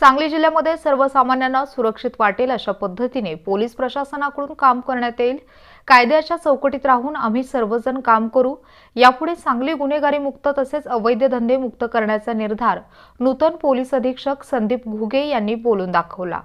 सांगली जिल्ह्यामध्ये सर्वसामान्यांना सुरक्षित वाटेल अशा पद्धतीने पोलीस प्रशासनाकडून काम करण्यात येईल. कायद्याच्या चौकटीत राहून आम्ही सर्वजण काम करू. यापुढे सांगली गुन्हेगारी मुक्त तसेच अवैध धंदे मुक्त करण्याचा निर्धार नूतन पोलीस अधीक्षक संदीप घुगे यांनी बोलून दाखवला.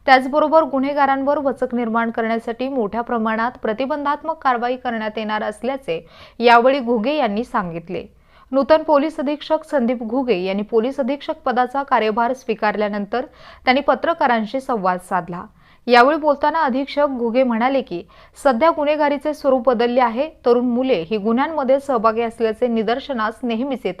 त्याचबरोबर गुन्हेगारांवर वचक निर्माण करण्यासाठी मोठ्या प्रमाणात प्रतिबंधात्मक कारवाई करण्यात येणार असल्याचे यावेळी घुगे यांनी सांगितले. नूतन पोलीस अधीक्षक संदीप घुगे यांनी पोलीस अधीक्षक पदाचा कार्यभार स्वीकारल्यानंतर त्यांनी पत्रकारांशी संवाद साधला. यावेळी बोलताना अधीक्षक घुगे म्हणाले की सध्या गुन्हेगारीचे स्वरूप बदलले आहे. तरुण मुले ही गुन्ह्यांमध्ये सहभागी असल्याचे निदर्शनास नेहमीच येत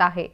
आहे.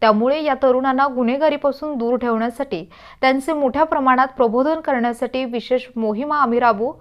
त्यामुळे या तरुणांना गुन्हेगारीपासून दूर ठेवण्यासाठी त्यांचे मोठ्या प्रमाणात प्रबोधन करण्यासाठी विशेष मोहिमा आम्ही राबवू.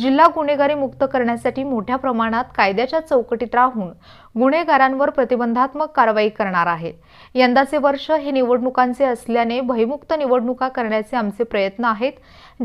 जिल्हा गुन्हेगारी मुक्त करण्यासाठी मोठ्या प्रमाणात कायद्याच्या चौकटीत राहून गुन्हेगारांवर प्रतिबंधात्मक कारवाई करणार आहे यंदाचे वर्ष हे निवडणुकांचे असल्याने भयमुक्त निवडणुका करण्याचे आमचे प्रयत्न आहेत.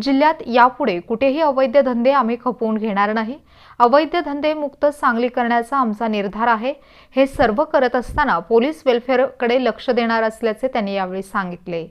जिल्ह्यात यापुढे कुठेही अवैध धंदे आम्ही खपवून घेणार नाही. अवैध धंदे मुक्त सांगली करण्याचा आमचा निर्धार आहे. हे सर्व करत असताना पोलीस वेलफेअरकडे लक्ष देणार असल्याचे त्यांनी यावेळी सांगितले.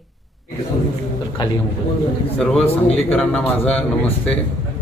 सर्व सांगलीकरांना माझा नमस्ते.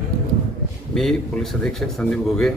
मी पोलीस अधीक्षक संदीप घोगे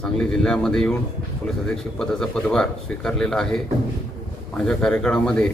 सांगली जिल्ह्यामध्ये येऊन पोलीस अधीक्षक पदाचा पदभार स्वीकारलेला आहे. माझ्या कार्यकाळामध्ये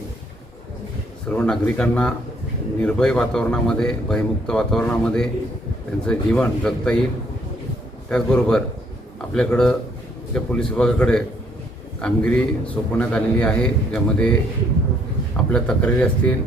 सर्व नागरिकांना निर्भय वातावरणामध्ये भयमुक्त वातावरणामध्ये त्यांचं जीवन जगता येईल. त्याचबरोबर आपल्याकडं त्या पोलीस विभागाकडे कामगिरी सोपवण्यात आलेली आहे ज्यामध्ये आपल्या तक्रारी असतील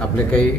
आपले काही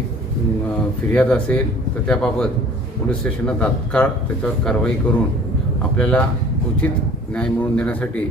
फिर्याद असेल तर त्याबाबत पोलीस स्टेशनला तात्काळ त्याच्यावर कारवाई करून आपल्याला उचित न्याय मिळवून देण्यासाठी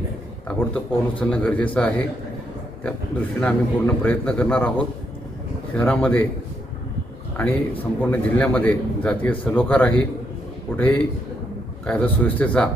ताबडतोब पाऊल उचलणं गरजेचं आहे. त्या दृष्टीनं आम्ही पूर्ण प्रयत्न करणार आहोत. शहरामध्ये आणि संपूर्ण जिल्ह्यामध्ये जातीय सलोखा राहील कुठेही कायदा सुव्यवस्थेचा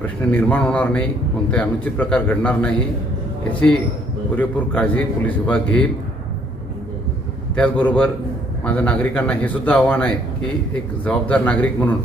प्रश्न निर्माण होणार नाही कोणताही अनुचित प्रकार घडणार नाही याची पुरेपूर काळजी पोलीस विभाग घेईल. त्याचबरोबर माझं नागरिकांना हे सुद्धा आव्हान आहे की एक जबाबदार नागरिक म्हणून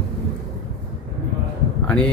आणि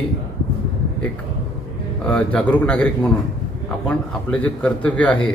एक जागरूक नागरिक म्हणून आपण आपले जे कर्तव्य आहे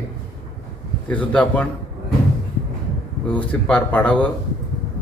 ते सुद्धा आपण व्यवस्थित पार पाडावं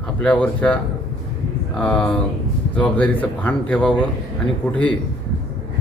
आपल्यावरच्या जबाबदारीचं भान ठेवावं आणि कुठेही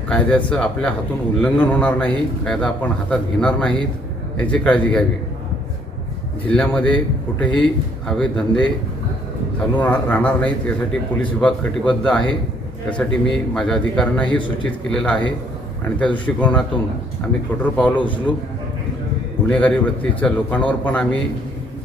कायद्याचं आपल्या हातून उल्लंघन होणार नाही कायदा आपण हातात घेणार नाहीत याची काळजी घ्यावी. जिल्ह्यामध्ये कुठेही अवैध धंदे चालू रा- राहणार नाहीत. यासाठी पोलीस विभाग कटिबद्ध आहे. त्यासाठी मी माझ्या अधिकाऱ्यांनाही सूचित केलेलं आहे. आणि त्या दृष्टिकोनातून आम्ही कठोर पावलं उचलू. गुन्हेगारी वृत्तीच्या लोकांवर पण आम्ही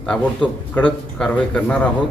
ताबडतोब कडक कारवाई करणार आहोत.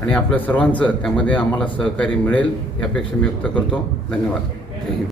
आणि आपल्या सर्वांचं त्यामध्ये आम्हाला सहकार्य मिळेल यापेक्षा मी व्यक्त करतो. धन्यवाद. जय हिंद.